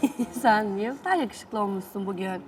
Sen niye kadar yakışıklı olmuşsun bugün?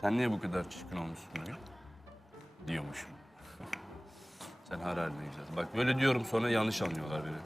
Sen niye bu kadar çirkin olmuşsun bugün? Diyormuşum. Sen her haline güzelsin. Bak böyle diyorum sonra yanlış anlıyorlar beni.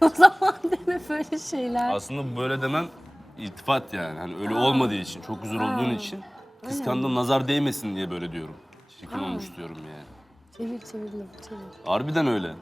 o zaman deme böyle şeyler. Aslında böyle demem iltifat yani. Hani öyle olmadığı için, çok güzel olduğun için kıskandım nazar değmesin diye böyle diyorum. Çirkin olmuş diyorum yani. Çevir çevir lafı çevir. Harbiden öyle.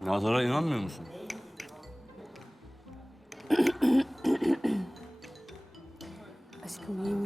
Nazara inanmıyor musun?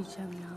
Aşkım yemeyeceğim ya.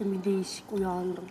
Demin değişik uyandım.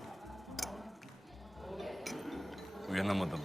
Uyanamadım.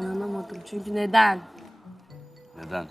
Uyanamadım çünkü neden? Neden?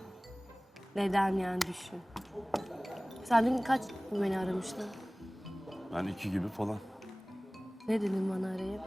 Neden yani düşün. Sen dün kaç beni aramıştın? Ben iki gibi falan. Ne dedin bana arayıp?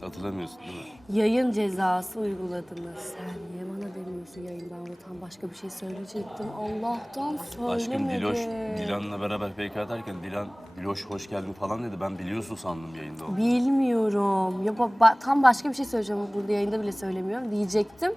Hatırlamıyorsun değil mi? Yayın cezası uyguladınız. Sen niye bana demiyorsun yayından da tam başka bir şey söyleyecektim. Allah'tan söylemedin. Aşkım Diloş, Dilan'la beraber PK atarken Dilan, Diloş hoş geldin falan dedi. Ben biliyorsun sandım yayında o. Bilmiyorum. Ya ba- tam başka bir şey söyleyeceğim. Burada yayında bile söylemiyorum. Diyecektim.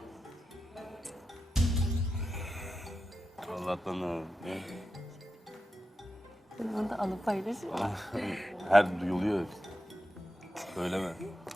Allah'tan ha. Bunu da alıp paylaş. Her duyuluyor. Söyleme.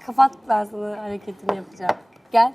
Kapat ben sana hareketini yapacağım. Gel.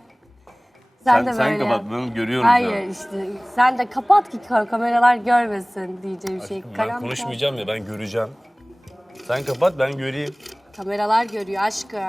Sen, Sen, de sen böyle kapat, ben görüyorum Hayır ya. işte sen de kapat ki ka- kameralar görmesin diyeceğim şey. Ben Karanlık- konuşmayacağım ya, ben göreceğim. Sen kapat, ben göreyim. Kameralar görüyor aşkım.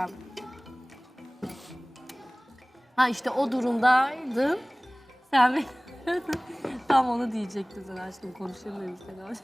Ha işte o durumdaydım. Sen beni Tam onu diyecektim sana aşkım konuşayım dedim seni.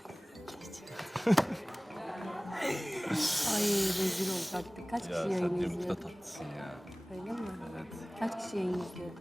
Ay rezil olacaktık. Kaç Ya kişi sen yayın izliyor? da tatlısın ya. Öyle mi? Evet. Kaç kişi yayın izliyor?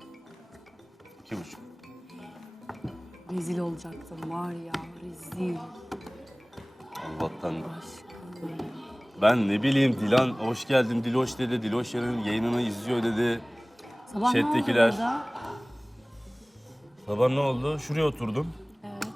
İki buçuk. Rezil olacaktım var ya rezil. Allah'tan. Aşkım. Ben ne bileyim Dilan hoş geldin Diloş dedi. Diloş yarın yayınını izliyor dedi. Sabah ne oldu Chat'tekiler. burada? Sabah ne oldu? Şuraya oturdum. Evet.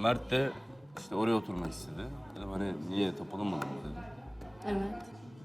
Mert de işte oraya oturmak istedi. Dedim hani niye tapılamadım dedim. Evet.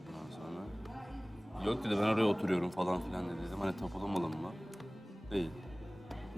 Ondan sonra yok dedi ben oraya oturuyorum falan filan dedi. Dedim hani tapılamadım mı? Değil.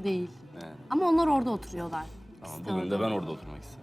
Değil. Yani, Ama onlar orada oturuyorlar. tamam, bugün de orada. ben orada oturmak istedim.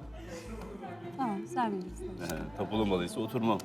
Tamam sen bilirsin. Yani, tapılamalıysa oturmam.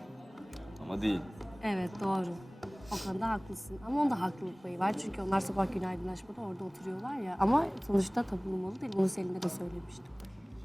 Ama değil. Evet doğru. O konuda haklısın. Ama onda haklılık payı var. Çünkü onlar sabah günaydınlaşmada orada oturuyorlar ya. Ama sonuçta tapınılmalı değil. Bunu seninle de söylemiştim.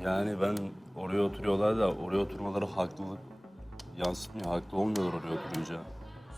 Yani ben oraya oturuyorlar da oraya oturmaları haklılık yansıtmıyor. Haklı olmuyorlar oraya oturunca.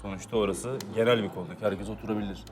Sonuçta orası genel bir kolluk. Herkes oturabilir.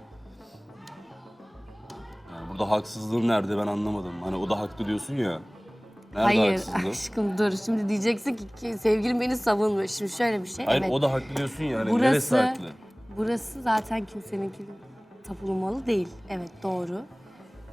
Burada haksızlığın nerede ben anlamadım. Hani o da haklı diyorsun ya. Nerede Hayır haksızlık? aşkım dur. Şimdi diyeceksin ki, ki sevgilim beni savunmuyor. Şimdi şöyle bir şey. Hayır evet. o da haklı diyorsun ya. Hani neresi Burası, haklı? burası zaten kimseninki tapınılmalı değil. Evet doğru.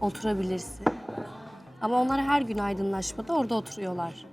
Oturabilirsin. Ama onlar her gün aydınlaşmada orada oturuyorlar.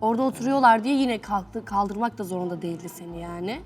Orada oturuyorlar diye yine kalktı, kaldırmak da zorunda değildi seni yani.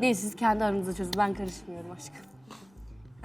Neyse siz kendi aranızda çözün. Ben karışmıyorum aşkım.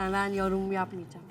Yani ben yorum yapmayacağım.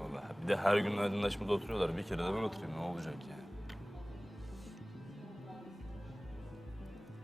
Allah bir de her gün aydınlaşmada oturuyorlar. Bir kere de ben oturayım ne olacak yani?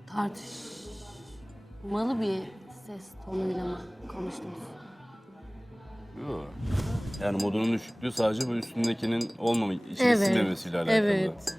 Tartışmalı bir ses tonuyla mı konuştunuz? Yok. Yani modunun düşüklüğü sadece bu üstündekinin olmama, içine Evet, sinmemesiyle alakalı. evet.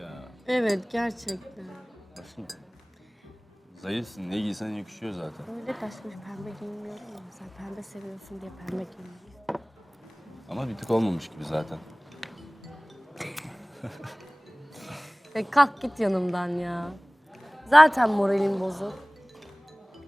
Ya Evet gerçekten. aşkım zayıfsın ne giysen yakışıyor zaten. Öyle taşmış pembe giymiyorum ama sen pembe seviyorsun diye pembe giymiyorum. Ama bir tık olmamış gibi zaten. E kalk git yanımdan ya. Zaten moralim bozuk.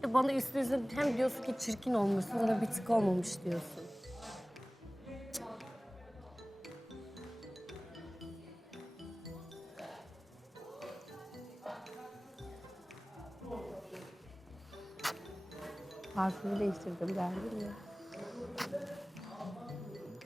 E bana üstü üstü hem diyorsun ki çirkin olmuşsun sonra bir tık olmamış diyorsun. Parfümü değiştirdim beğendin mi?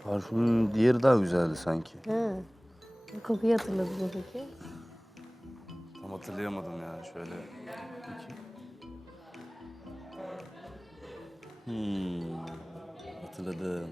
Parfümün diğeri daha güzeldi sanki. He. Kokuyu hatırladın mı peki? Tam hatırlayamadım ya şöyle. bakayım. Hmm, hatırladım.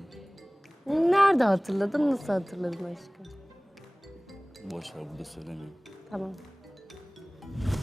Nerede hatırladın, nasıl hatırladın aşkım? Boş ver burada söylemeyeyim. Tamam.